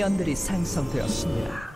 미니언들이 생성되었습니다.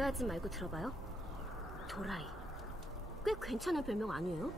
오해하지 말고 들어봐요. 도라이. 꽤 괜찮은 별명 아니에요?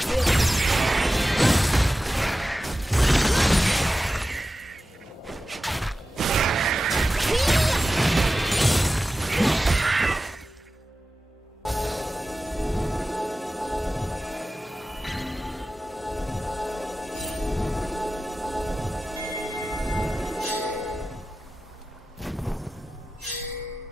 Yeah.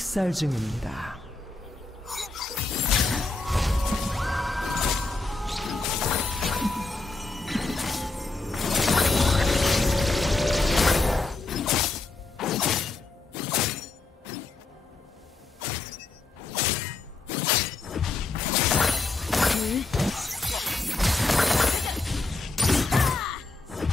학살 중입니다.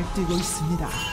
날뛰고 있습니다.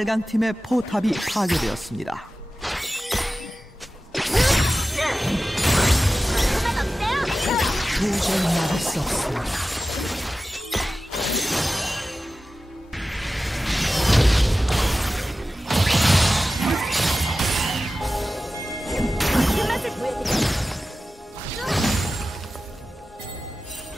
빨강 팀의 포탑이 파괴되었습니다. 어때요? 도저히 막을 수 없습니다.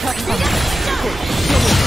포탑 그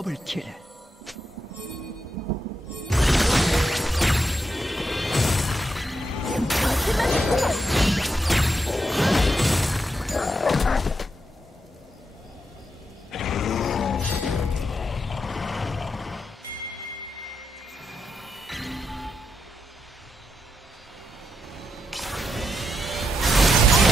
더블킬.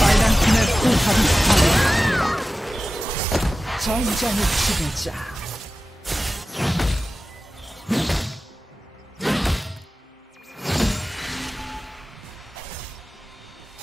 빨강 팀의 포탑이. 전장의 지배자.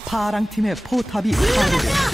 파랑 팀의 포탑이 파괴되었습니다.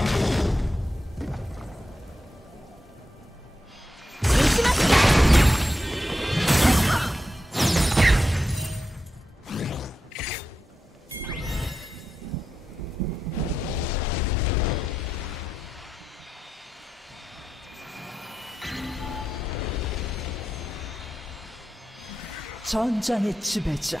전장의 지배자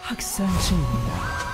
학살 중입니다.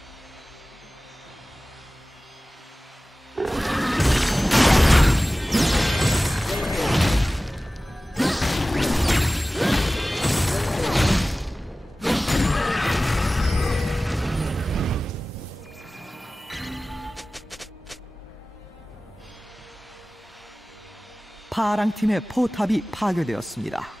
파랑 팀의 포탑이 파괴되었습니다.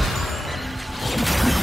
Come on.